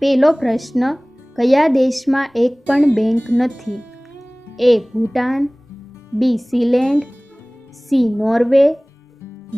પેલો પ્રશ્ન, કયા દેશમાં એક પણ બેંક નથી? A Bhutan, B Sealand, C Norway,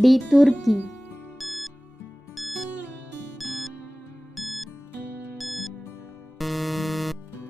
D તુર્કી.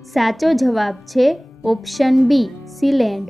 સાચો જવાબ છે ઓપ્શન બી, સીલેન્ડ.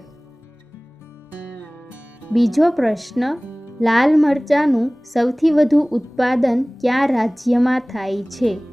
બીજો પ્રશ્ન, લાલ મરચાંનું સૌથી વધુ ઉત્પાદન કયા રાજ્યમાં થાય છે?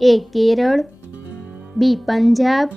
A Kerala, B Punjab,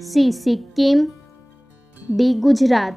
C Sikkim, D Gujarat.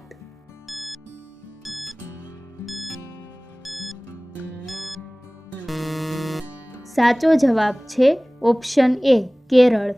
સાચો જવાબ છે ઓપ્શન એ કેરળ.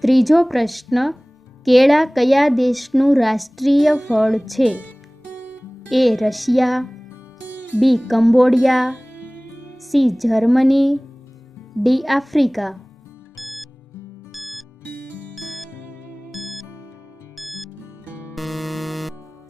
ત્રીજો પ્રશ્ન, કેળા કયા દેશનું રાષ્ટ્રીય ફળ છે? A Russia, B Cambodia, C Germany D Africa.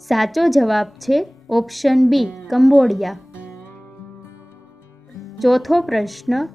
સાચો જવાબ છે ઓપ્શન બી, કંબોડિયા. ચોથો પ્રશ્ન,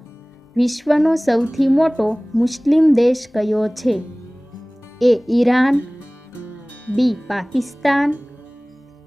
વિશ્વનો સૌથી મોટો મુસ્લિમ દેશ કયો છે? A, Iran. B, Pakistan.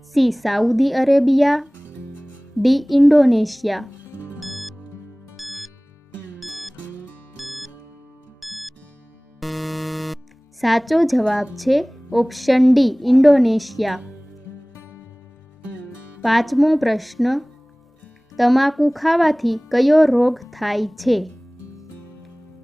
C, Saudi Arabia. D, Indonesia. સાચો જવાબ છે ઓપ્શન ડી, ઇન્ડોનેશિયા. પાંચમો પ્રશ્ન, તમાકુ ખાવાથી કયો રોગ થાય છે?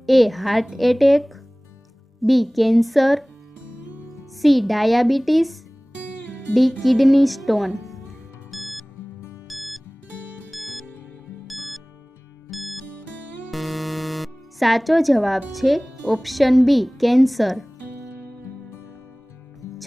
A heart attack B cancer C diabetes D kidney stone સાચો જવાબ છે ઓપ્શન બી, કેન્સર.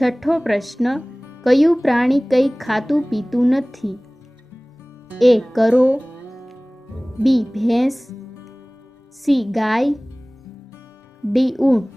છઠ્ઠો પ્રશ્ન, કયું પ્રાણી કંઈ ખાતું પીતું નથી? એ, કરો. બી, ભેંસ. સી, ગાય. ડી, ઊંટ.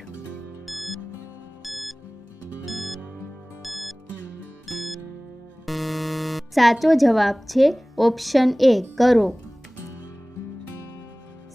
સાચો જવાબ છે ઓપ્શન એ, કરો.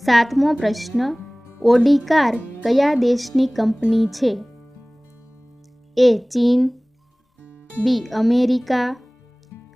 સાતમો પ્રશ્ન, ઓડી કાર કયા દેશની કંપની છે? એ ચીન, B America,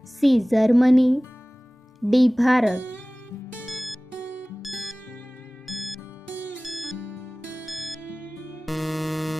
C Germany, D Bharat.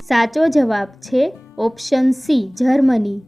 સાચો જવાબ છે ઓપ્શન સી જર્મની.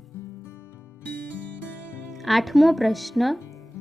આઠમો પ્રશ્ન,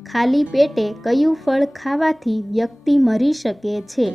ખાલી પેટે કયું ફળ ખાવાથી વ્યક્તિ મરી શકે છે?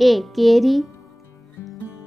એ કેરી,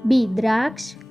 બી દ્રાક્ષ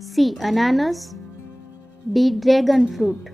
સી અનાનસ ડી ડ્રેગન ફ્રૂટ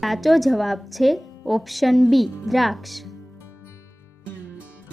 સાચો જવાબ છે ઓપ્શન બી, દ્રાક્ષ.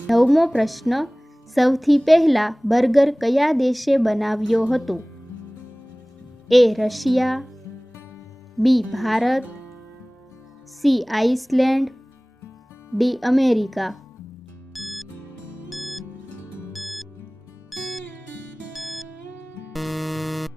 નવમો પ્રશ્ન, સૌથી પહેલા બર્ગર કયા દેશે બનાવ્યો હતો? A, Russia, B, Bharat, C, Iceland, D, America.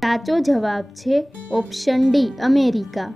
સાચો જવાબ છે ઓપ્શન ડી, અમેરિકા.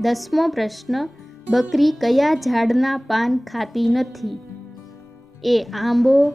દસમો પ્રશ્ન, બકરી કયા ઝાડના પાન ખાતી નથી? એ, આંબો,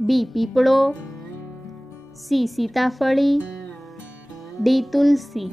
બી, પીપળો, સી, સીતાફળી, ડી, તુલસી.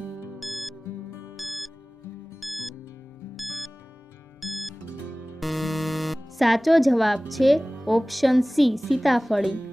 સાચો જવાબ છે ઓપ્શન સી, સીતાફળી.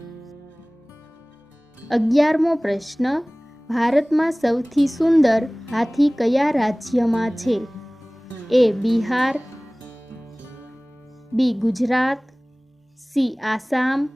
અગિયારમો પ્રશ્ન, ભારતમાં સૌથી સુંદર હાથી કયા રાજ્યમાં છે? A Bihar, B Gujarat, C Assam,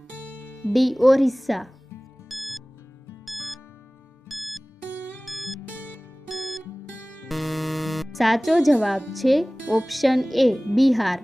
D Orissa. સાચો જવાબ છે ઓપ્શન એ બિહાર.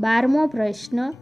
બારમો પ્રશ્ન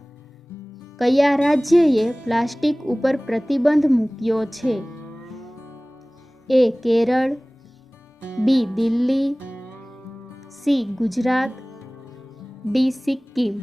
કયા રાજ્યએ પ્લાસ્ટિક ઉપર પ્રતિબંધ મૂક્યો છે? A Kerala, B Delhi, C Gujarat, D Sikkim.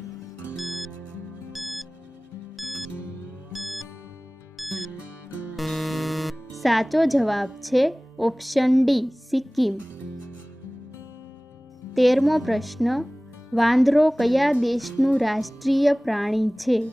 સાચો જવાબ છે ઓપ્શન ડી સિક્કિમ. તેરમો પ્રશ્ન, વાંદરો કયા દેશનું રાષ્ટ્રીય પ્રાણી છે?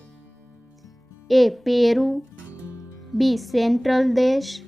એ પેરુ, બી સેન્ટ્રલ દેશ,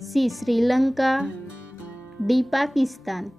સી શ્રીલંકા, ડી પાકિસ્તાન.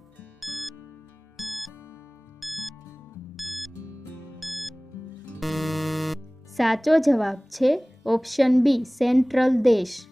સાચો જવાબ છે ઓપ્શન બી સેન્ટ્રલ દેશ.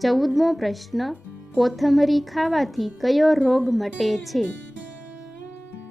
ચૌદમો પ્રશ્ન, કોથમરી ખાવાથી કયો રોગ મટે છે?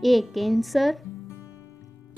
A cancer,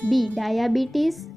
B diabetes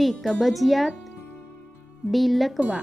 C કબજિયાત ડી લકવા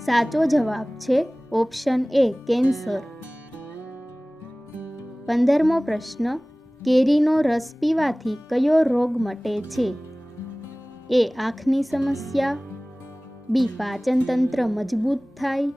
સાચો જવાબ છે ઓપ્શન એ કેન્સર. પંદરમો પ્રશ્ન, કેરીનો રસ પીવાથી કયો રોગ મટે છે? એ આંખની સમસ્યા, બી પાચન તંત્ર મજબૂત થાય,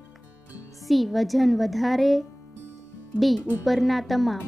સી વજન વધારે ડી ઉપરના તમામ.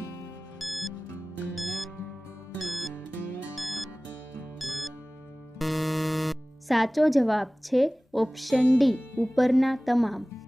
સાચો જવાબ છે ઓપ્શન ડી ઉપરના તમામ.